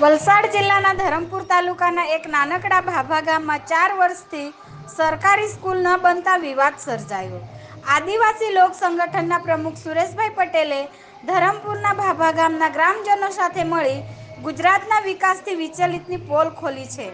વલસાડ જિલ્લાના ધરમપુર તાલુકાના એક નાનકડા ભાભા ગામમાં ચાર વર્ષથી સરકારી સ્કૂલ ન બનતા વિવાદ સર્જાયો. આદિવાસી લોક સંગઠનના પ્રમુખ સુરેશભાઈ પટેલે ધરમપુરના ભાભા ગામના ગ્રામજનો સાથે મળી ગુજરાતના વિકાસથી વિચલિતની પોલ ખોલી છે.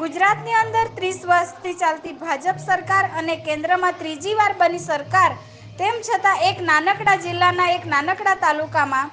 ગુજરાતની અંદર ત્રીસ વર્ષથી ચાલતી ભાજપ સરકાર અને કેન્દ્રમાં ત્રીજી વાર બની સરકાર, તેમ છતાં એક નાનકડા જિલ્લાના એક નાનકડા તાલુકામાં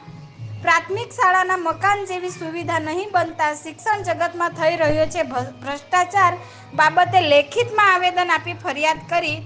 પ્રાથમિક શાળાના મકાન જેવી સુવિધા નહીં બનતા શિક્ષણ જગતમાં થઈ રહ્યો છે ભ્રષ્ટાચાર બાબતે લેખિતમાં આવેદન આપી ફરિયાદ કરી.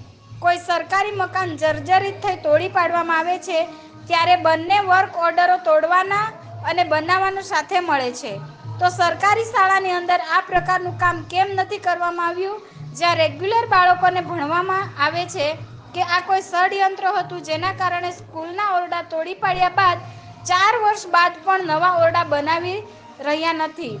કોઈ સરકારી મકાન જર્જરિત થઈ તોડી પાડવામાં આવે છે, ત્યારે બંને વર્ક ઓર્ડરો તોડવાના અને બનાવવાનું સાથે મળે છે. તો સરકારી શાળાની અંદર આ પ્રકારનું કામ કેમ નથી કરવામાં આવ્યું? જ્યાં રેગ્યુલર બાળકોને ભણવામાં આવે છે કે આ કોઈ ષડયંત્ર હતું જેના કારણે સ્કૂલના ઓરડા તોડી પાડ્યા બાદ ચાર વર્ષ બાદ પણ નવા ઓરડા બનાવી રહ્યા નથી.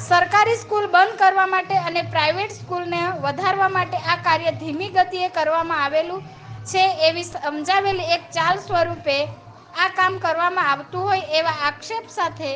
સરકારી સ્કૂલ બંધ કરવા માટે અને પ્રાઇવેટ સ્કૂલને વધારવા માટે આ કાર્ય ધીમી ગતિએ કરવામાં આવેલું છે એવી સમજાવેલી એક ચાલ સ્વરૂપે આ કામ કરવામાં આવતું હોય એવા આક્ષેપ સાથે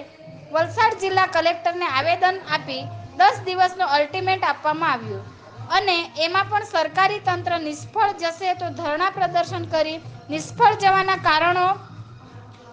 વલસાડ જિલ્લા કલેક્ટરને આવેદન આપી દસ દિવસનો અલ્ટિમેટ આપવામાં આવ્યું. અને એમાં પણ સરકારી તંત્ર નિષ્ફળ જશે તો ધરણા પ્રદર્શન કરી નિષ્ફળ જવાના કારણો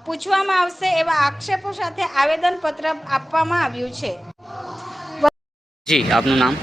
પૂછવામાં આવશે એવા આક્ષેપો સાથે આવેદનપત્ર આપવામાં આવ્યું છે. જી આપનું નામ?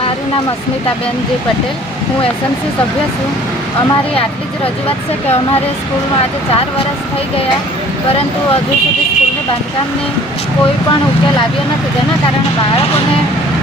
મારું નામ અસ્મિતાબેનજી પટેલ. હું એસએમસી સભ્ય છું. અમારી આટલી જ રજૂઆત છે કે અમારે સ્કૂલમાં આજે ચાર વર્ષ થઈ ગયા પરંતુ હજુ સુધી સ્કૂલની બાંધકામને કોઈ પણ ઉકેલ આવ્યો નથી. જેના કારણે બાળકોને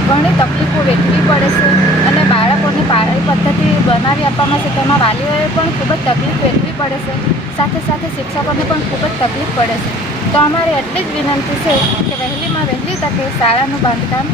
ઘણી તકલીફો વેઠવી પડે છે અને બાળકોને પાળી પદ્ધતિ બનાવી આપવામાં છે. તેમાં વાલીઓએ પણ ખૂબ જ તકલીફ વેઠવી પડે છે. સાથે સાથે શિક્ષકોને પણ ખૂબ જ તકલીફ પડે છે. તો અમારે એટલી જ વિનંતી છે કે વહેલીમાં વહેલી તકે શાળાનું બાંધકામ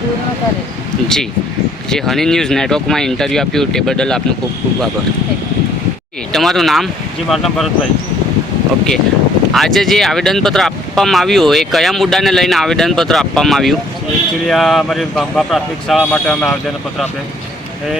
પૂર્ણ કરે. જી. જે હની ન્યૂઝ નેટવર્કમાં ઇન્ટરવ્યૂ આપ્યું તે બદલ આપનો ખૂબ ખૂબ આભાર. જી, તમારું નામ? જી મારું નામ ભરતભાઈ. ઓકે. આજે જે આવેદનપત્ર આપવામાં આવ્યું એ કયા મુદ્દાને લઈને આવેદનપત્ર આપવામાં આવ્યું? એકચ્યુઅલી આ અમારી ભાંભા પ્રાથમિક શાળા માટે અમે આવેદનપત્ર આપે એ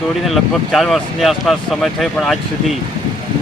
તોડીને લગભગ ચાર વર્ષની આસપાસ સમય થયો પણ આજ સુધી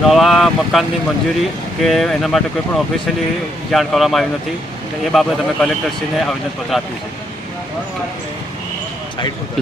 નવા મકાનની મંજૂરી કે એના માટે કોઈ પણ ઓફિશિયલી જાણ કરવામાં આવી નથી. એ બાબત અમે કલેક્ટરશ્રીને આવેદનપત્ર આપ્યું છે.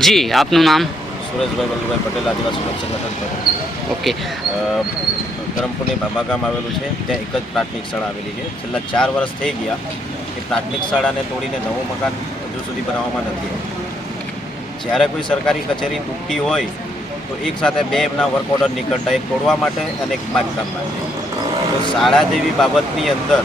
જી આપનું નામ? સુરેશભાઈ વલ્લભભાઈ પટેલ આદિવાસી લોક સંગઠન ઓકે. ધરમપુરની ભાભા ગામ આવેલું છે ત્યાં એક જ પ્રાથમિક શાળા આવેલી છે. છેલ્લા ચાર વર્ષ થઈ ગયા એ પ્રાથમિક શાળાને તોડીને નવું મકાન હજુ સુધી બનાવવામાં નથી જ્યારે કોઈ સરકારી કચેરી તૂટતી હોય, તો એક સાથે બે એમના વર્ક ઓર્ડર નીકળતા, એક તોડવા માટે અને એક બાંધકામ માટે. તો શાળા જેવી બાબતની અંદર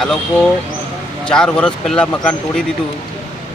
આ લોકો ચાર વર્ષ પહેલાં મકાન તોડી દીધું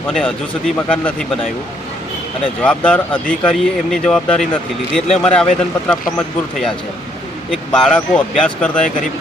અને હજુ સુધી મકાન નથી બનાવ્યું. અને જવાબદાર અધિકારીએ એમની જવાબદારી નથી લીધી. એટલે અમારે આવેદનપત્ર આપવા મજબૂર થયા છે. એક બાળકો અભ્યાસ કરતા એ ગરીબ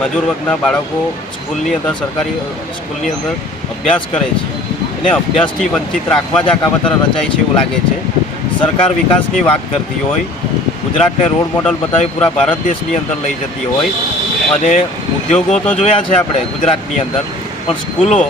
મજૂર વર્ગના બાળકો સ્કૂલની અંદર, સરકારી સ્કૂલની અંદર અભ્યાસ કરે છે. એને અભ્યાસથી વંચિત રાખવા જ આ કાવતરા રચાય છે એવું લાગે છે. સરકાર વિકાસની વાત કરતી હોય, ગુજરાતને રોડ મોડલ બતાવી પૂરા ભારત દેશની અંદર લઈ જતી હોય, અને ઉદ્યોગો તો જોયા છે આપણે ગુજરાતની અંદર, પણ સ્કૂલો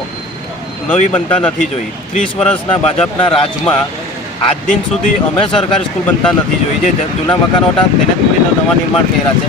નવી બનતા નથી જોઈ. ત્રીસ વર્ષના ભાજપના રાજમાં આજ દિન સુધી અમે સરકારી સ્કૂલ બનતા નથી જોઈ. જે જૂના મકાનો હતા, તેને જ નવા નિર્માણ કર્યા છે.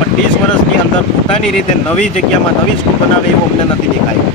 પણ ત્રીસ વર્ષની અંદર પોતાની રીતે નવી જગ્યામાં નવી સ્કૂલ બનાવે એવું અમને નથી દેખાયું.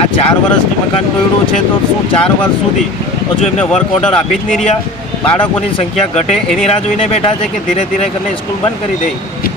આ ચાર વર્ષથી મકાન તોડ્યું છે તો શું ચાર વર્ષ સુધી હજુ એમને વર્ક ઓર્ડર આપી જ નહીં રહ્યા? બાળકોની સંખ્યા ઘટે એની રાહ જોઈને બેઠા છે કે ધીરે ધીરે કરીને સ્કૂલ બંધ કરી દે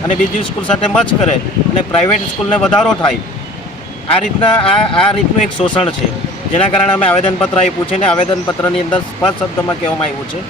અને બીજી સ્કૂલ સાથે મચ કરે અને પ્રાઇવેટ સ્કૂલને વધારો થાય. આ રીતના આ આ રીતનું એક શોષણ છે. જેના કારણે અમે આવેદનપત્ર આપ્યું છે અને આવેદનપત્રની અંદર સ્પષ્ટ શબ્દમાં કહેવામાં આવ્યું છે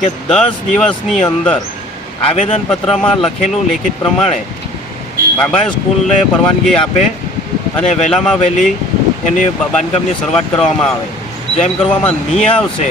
કે દસ દિવસની અંદર આવેદનપત્રમાં લખેલું લેખિત પ્રમાણે બાંબાઈ સ્કૂલને પરવાનગી આપે અને વહેલામાં વહેલી એની બાંધકામની શરૂઆત કરવામાં આવે. જો એમ કરવામાં નહીં આવશે,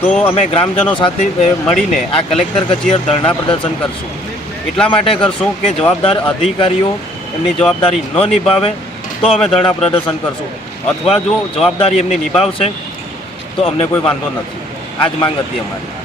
તો અમે ગ્રામજનો સાથે મળીને આ કલેક્ટર કચેરી ધરણા પ્રદર્શન કરશું. એટલા માટે કરશું કે જવાબદાર અધિકારીઓ એમની જવાબદારી ન નિભાવે, તો અમે ધરણા પ્રદર્શન કરશું. અથવા જો જવાબદારી એમની નિભાવશે, તો અમને કોઈ વાંધો નથી. આ જ માંગ હતી અમારી.